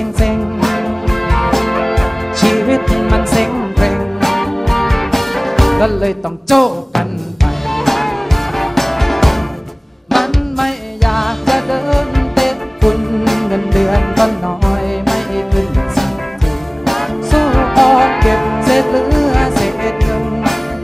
็งเซ็งชีวิตมันเซ็งเร็งก็เลยต้องโจกันไป มันไม่อยากจะเดินเต็มคุณเงินเดือนก็น้อยไม่ขึ้นสักทีสู้ออกเก็บเศษเหลือเศษเงิน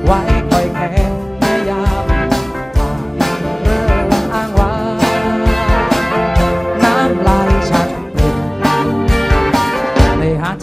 ไว้คอยแข่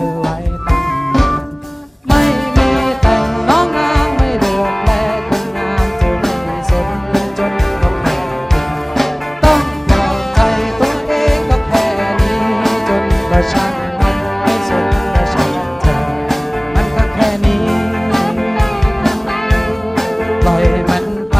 ธอไว้ตั้งนานไม่มีแต่งน้องนางไม่เลือกแลคนงามเธอไม่สนเป็นจนก็แค่ต้องปลอบใจตัวเองก็แค่นี้จนกระช่างมันไม่สนกระช่างเธอมันก็แค่นี้ปล่อยมันไป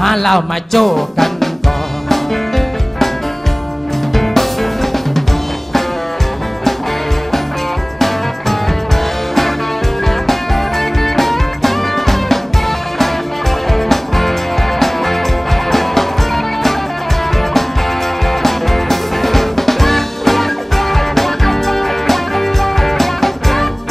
หาเรามาโจกัน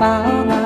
สา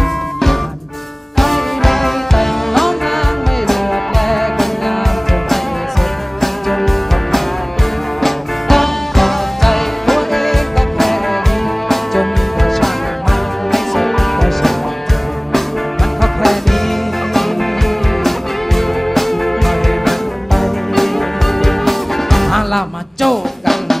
就跟